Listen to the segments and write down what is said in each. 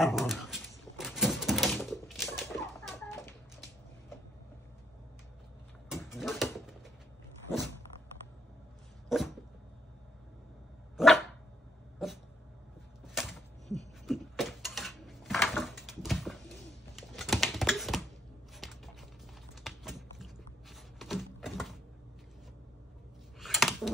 Tá bom.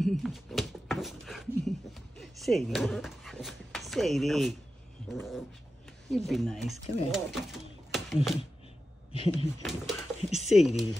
Sadie. Sadie. You'd be nice. Come here. Sadie.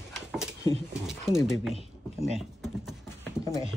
Come here, baby. Come here. Come here.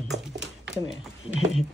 Come here.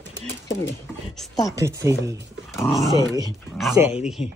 Come here. Stop it, Sadie. Sadie. Sadie.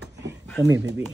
Come here, baby.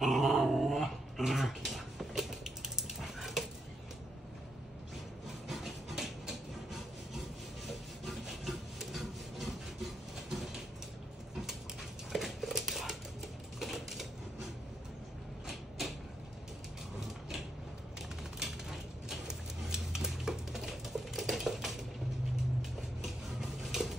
Oh.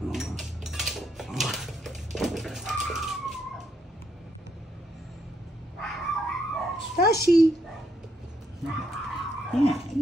Vamos lá. Vamos lá. Sashi.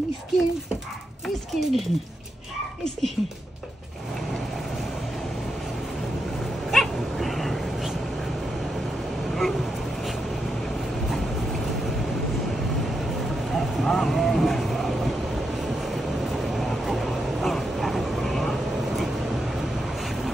Esquerda. Esquerda.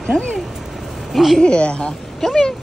Come here. Yeah. Come here.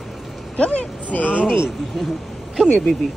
Come here. Sadie. Come here, baby.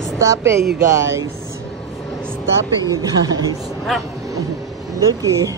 Stop it, you guys. Stop it, you guys. Look it.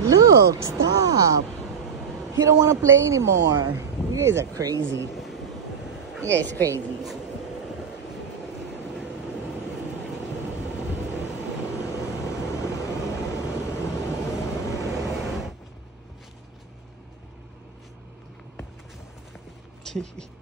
Look, stop. He don't want to play anymore. You guys are crazy. You guys crazy. Sí.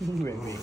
왜 왜.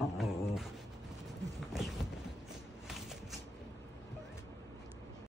Oh.